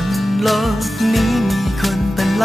นโ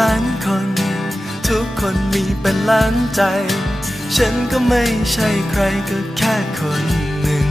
ล้านคน ทุกคนมีเป็นล้านใจ ฉันก็ไม่ใช่ใครก็แค่คนหนึ่ง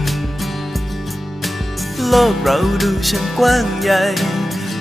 โลกเราดูช่างกว้างใหญ่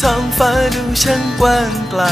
ท้องฟ้าดูช่างกว้างไกล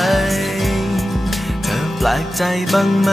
เธอแปลกใจบ้างไหม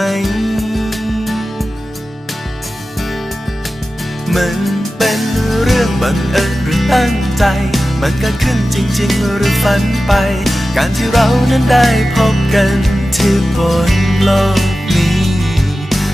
มันเป็นเรื่องบังเอิญหรือตั้งใจ มันเกิดขึ้นจริง ๆ หรือฝันไป การที่เรานั้นได้พบกันที่บนโลกนี้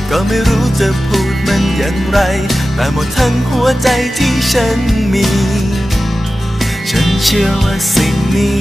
ก็ไม่รู้จะพูดมันอย่างไร แต่หมดทั้งหัวใจที่ฉันมี ฉันเชื่อว่าสิ่งนี้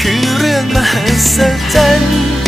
คือเรื่องมหัศจรรย์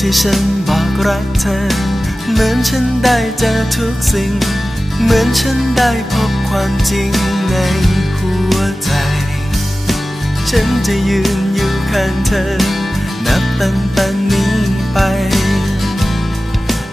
ที่ฉันบอกรักเธอ เหมือนฉันได้เจอทุกสิ่ง เหมือนฉันได้พบความจริงในหัวใจ ฉันจะยืนอยู่ข้างเธอ นับตั้งแต่นี้ไป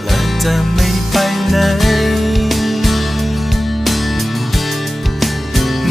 และจะไม่ไปไหน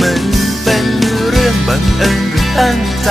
มันเป็นเรื่องบังเอิญหรือตั้งใจ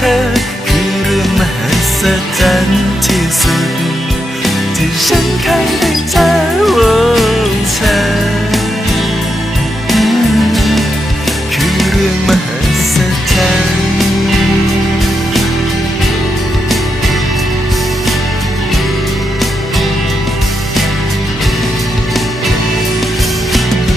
ธอ คือเรื่องมหัศจรรย์ที่สุด ที่ฉันเคยได้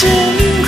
是你。